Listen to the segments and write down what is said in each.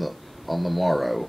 the, on the morrow.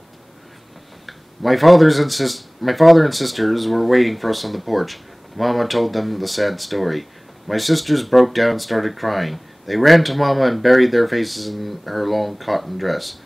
My father's and sis- my father and sisters were waiting for us on the porch. Mama told them the sad story. My sisters broke down and started crying. They ran to Mama and buried their faces in her long cotton dress.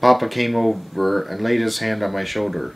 Papa came over and laid his hand on my shoulder.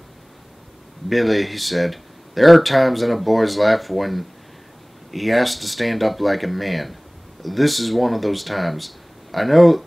Billy, he said, there are times in a boy's life when he has to stand up like a man. This is one of those times. I know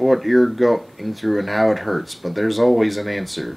what you're going through and how it hurts, but there's always an answer.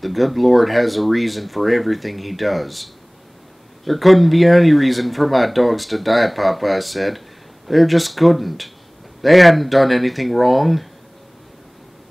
The good Lord has a reason for everything he does. There couldn't be any reason for my dogs to die, Papa, I said. There just couldn't. They hadn't done anything wrong.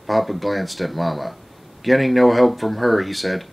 Papa glanced at Mama. Getting no help from her, he said,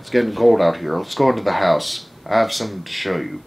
It's getting cold out here. Let's go into the house. I have something to show you.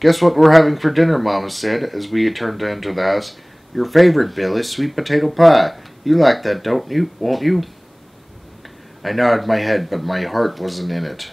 Guess what we're having for dinner, Mama said, as we turned to enter the house. Your favorite, Billy, sweet potato pie. You like that, don't you? Won't you? I nodded my head, but my heart wasn't in it.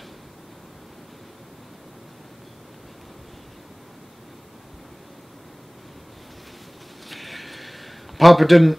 Papa didn't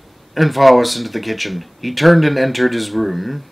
follow us into the kitchen. He turned and entered his room.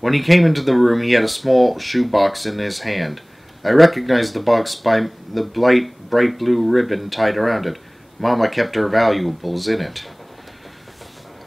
When he came into the room, he had a small shoe box in his hand. I recognized the box by the bright, bright blue ribbon tied around it. Mamma kept her valuables in it.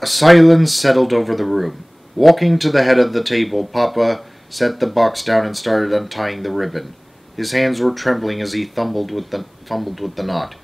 A silence settled over the room. Walking to the head of the table, Papa set the box down and started untying the ribbon. His hands were trembling as he fumbled with the, fumbled with the knot.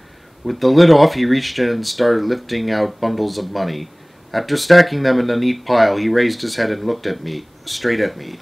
With the lid off, he reached in and started lifting out bundles of money. After stacking them in a neat pile, he raised his head and looked at me, straight at me.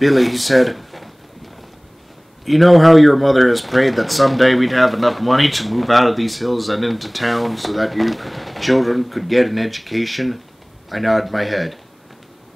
Billy, he said, You know how your mother has prayed that someday we'd have enough money to move out of these hills and into town so that you children could get an education? I nodded my head.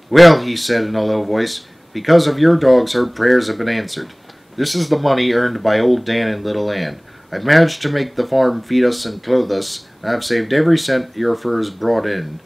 Well, he said in a low voice, because of your dogs her prayers have been answered. This is the money earned by old Dan and little Ann. I've managed to make the farm feed us and clothe us, and I've saved every cent your furs brought in.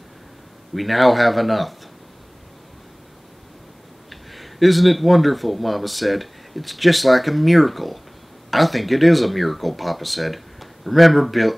We now have enough. Isn't it wonderful? Mama said. It's just like a miracle. I think it is a miracle, Papa said. Remember, Bill,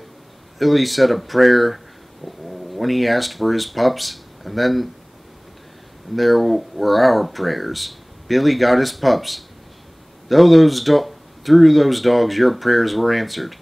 Billy said a prayer when he asked for his pups, and then there were our prayers. Billy got his pups. Though those through those dogs your prayers were answered.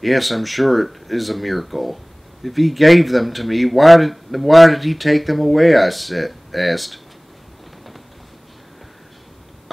Yes, I'm sure it is a miracle. If he gave them to me, why did why did he take them away? I said, asked.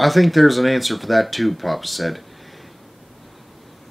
I think there's an answer for that too, Papa said.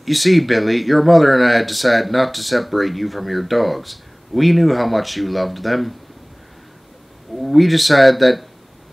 You see, Billy, your mother and I had decided not to separate you from your dogs. We knew how much you loved them. We decided that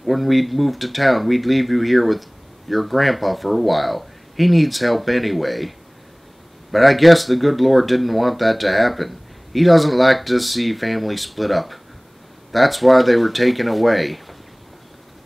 when we'd move to town, we'd leave you here with your grandpa for a while. He needs help anyway. But I guess the good Lord didn't want that to happen. He doesn't like to see families split up. That's why they were taken away.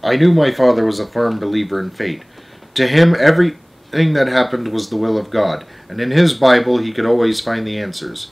I knew my father was a firm believer in fate. To him, everything that happened was the will of God, and in his Bible he could always find the answers.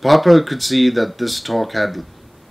Papa could see that this talk had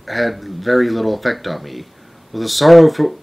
had very little effect on me. With a sorrowful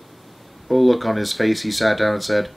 look on his face, he sat down and said,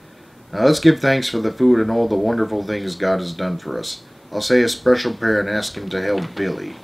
Now let's give thanks for the food and all the wonderful things God has done for us. I'll say a special prayer and ask him to help Billy.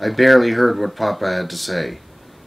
I barely heard what Papa had to say.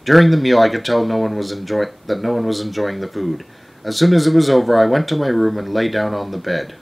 During the meal, I could tell no one was enjoy that no one was enjoying the food. As soon as it was over, I went to my room and lay down on the bed.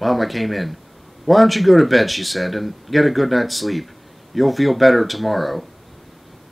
Mama came in. Why don't you go to bed, she said, and get a good night's sleep. You'll feel better tomorrow.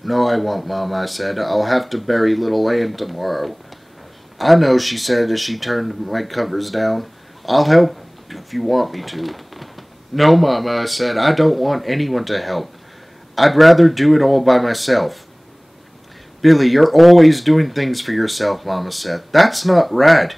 No, I won't, Mama, I said. I'll have to bury little Ann tomorrow. I know, she said as she turned my covers down. I'll help if you want me to. No, Mama, I said. I don't want anyone to help. I'd rather do it all by myself. Billy, you're always doing things for yourself, Mama said. That's not right.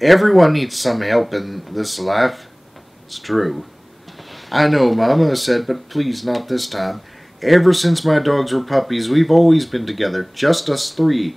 Everyone needs some help in this life. It's true. I know, Mama said, but please not this time. Ever since my dogs were puppies, we've always been together, just us three.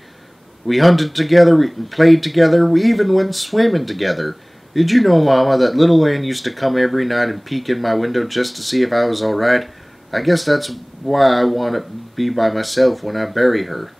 We hunted together, we played together, we even went swimming together. Did you know, Mama, that little Ann used to come every night and peek in my window just to see if I was all right? I guess that's why I want to be by myself when I bury her.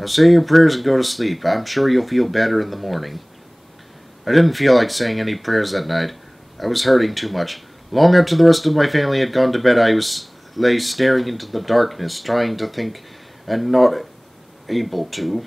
Now say your prayers and go to sleep. I'm sure you'll feel better in the morning. I didn't feel like saying any prayers that night. I was hurting too much. Long after the rest of my family had gone to bed, I was lay staring into the darkness, trying to think and not able to.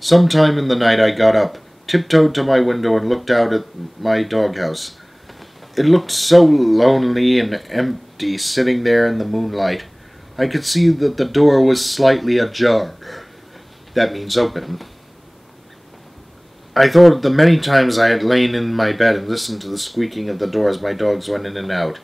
Sometime in the night I got up, tiptoed to my window, and looked out at my doghouse. It looked so lonely and empty sitting there in the moonlight. I could see that the door was slightly ajar. That means open. I thought of the many times I had lain in my bed and listened to the squeaking of the door as my dogs went in and out.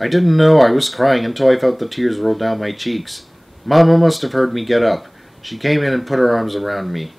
I didn't know I was crying until I felt the tears roll down my cheeks. Mamma must have heard me get up. She came in and put her arms around me.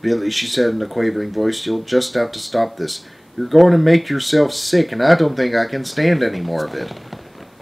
Billy, she said in a quavering voice, you'll just have to stop this. You're going to make yourself sick, and I don't think I can stand any more of it.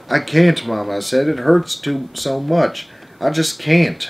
I can't, Mamma, I said. It hurts too so much. I just can't.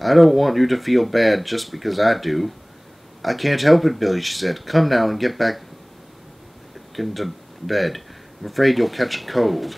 I don't want you to feel bad just because I do. I can't help it, Billy, she said. Come now and get back into bed. I'm afraid you'll catch a cold.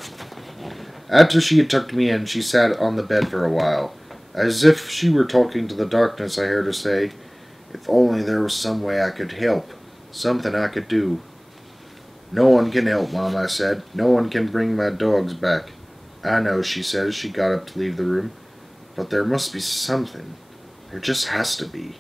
After she had tucked me in, she sat on the bed for a while. As if she were talking to the darkness, I heard her say, If only there was some way I could help. Something I could do. No one can help, Mom, I said. No one can bring my dogs back. I know, she said as she got up to leave the room. But there must be something. There just has to be.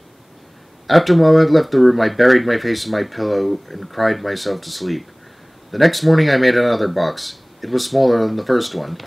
After had left the room, I buried my face in my pillow and cried myself to sleep. The next morning, I made another box. It was smaller than the first one.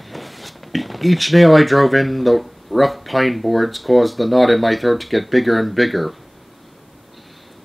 Each nail I drove in the rough pine boards caused the knot in my throat to get bigger and bigger.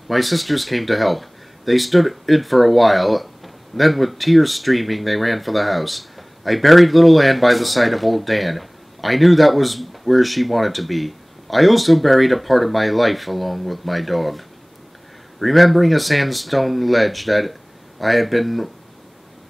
My sisters came to help. They stood it for a while, then with tears streaming, they ran for the house. I buried little Ann by the side of old Dan. I knew that was where she wanted to be. I also buried a part of my life along with my dog. Remembering a sandstone ledge that I had been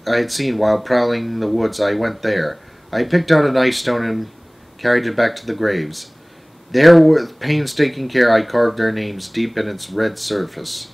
I had seen while prowling the woods, I went there. I picked out a nice stone and carried it back to the graves. There, with painstaking care, I carved their names deep in its red surface.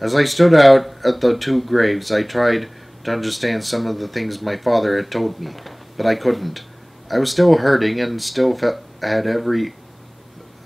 As I stood out at the two graves, I tried to understand some of the things my father had told me, but I couldn't. I was still hurting and still felt, had every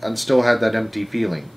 and still had that empty feeling.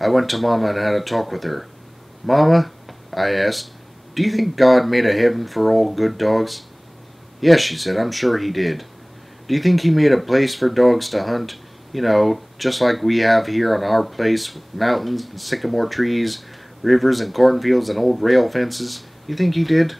I went to Mama and had a talk with her. Mama, I asked, do you think God made a heaven for all good dogs? Yes, she said, I'm sure he did. Do you think he made a place for dogs to hunt? You know, just like we have here on our place, with mountains and sycamore trees, rivers and cornfields and old rail fences. You think he did?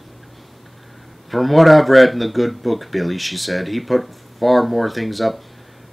From what I've read in the good book, Billy, she said, he put far more things up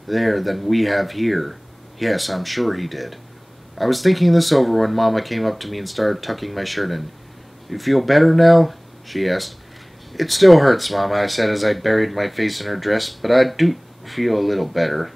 there than we have here. Yes, I'm sure he did. I was thinking this over when Mama came up to me and started tucking my shirt in. You feel better now? she asked. It still hurts, Mama, I said as I buried my face in her dress, but I do feel a little better.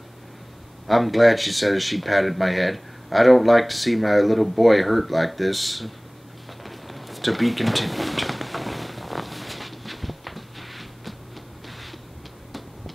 I'm glad, she said as she patted my head. I don't like to see my little boy hurt like this. To be continued.